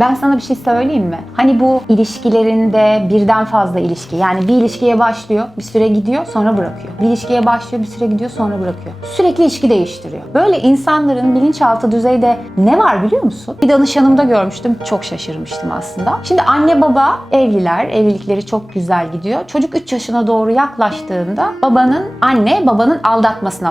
Ben sana bir şey söyleyeyim mi? Hani bu ilişkilerinde birden fazla ilişki yani bir ilişkiye başlıyor bir süre gidiyor sonra bırakıyor. Bir ilişkiye başlıyor bir süre gidiyor sonra bırakıyor. Sürekli ilişki değiştiriyor. Böyle insanların bilinçaltı düzeyde ne var biliyor musun? Bir danışanımda görmüştüm çok şaşırmıştım aslında. Şimdi anne baba evliler evlilikleri çok güzel gidiyor. Çocuk 3 yaşına doğru yaklaştığında babanın anne babanın aldatmasına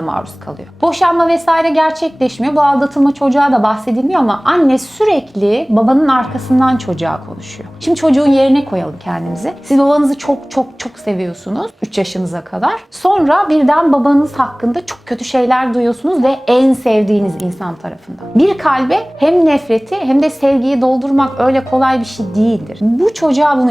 maruz kalıyor. Boşanma vesaire gerçekleşmiyor. Bu aldatılma çocuğa da bahsedilmiyor ama anne sürekli babanın arkasından çocuğa konuşuyor. Şimdi çocuğun yerine koyalım kendimizi. Siz babanızı çok çok çok seviyorsunuz 3 yaşınıza kadar. Sonra birden babanız hakkında çok kötü şeyler duyuyorsunuz ve en sevdiğiniz insan tarafından. Bir kalbe hem nefreti hem de sevgiyi doldurmak öyle kolay bir şey değildir. Bu çocuğa bunu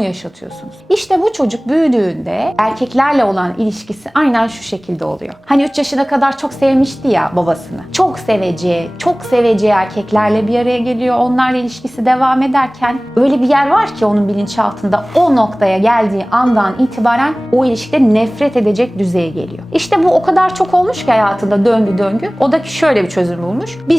yaşatıyorsunuz. İşte bu çocuk büyüdüğünde erkeklerle olan ilişkisi aynen şu şekilde oluyor. Hani 3 yaşına kadar çok sevmişti ya babasını. Çok seveceği, çok seveceği erkeklerle bir araya geliyor. Onlarla ilişkisi devam ederken öyle bir yer var ki onun bilinçaltında o noktaya geldiği andan itibaren o ilişkide nefret edecek düzeye geliyor. İşte bu o kadar çok olmuş ki hayatında döngü döngü. O da şöyle bir çözüm bulmuş. Bir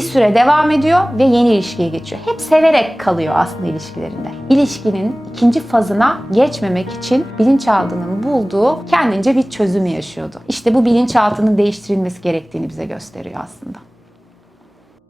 süre devam ediyor ve yeni ilişkiye geçiyor. Hep severek kalıyor aslında ilişkilerinde. İlişkinin ikinci fazına geçmemek için bilinçaltının bulduğu kendince bir çözüm yaşıyordu. İşte bu bilinçaltının değiştirilmesi gerektiğini bize gösteriyor aslında.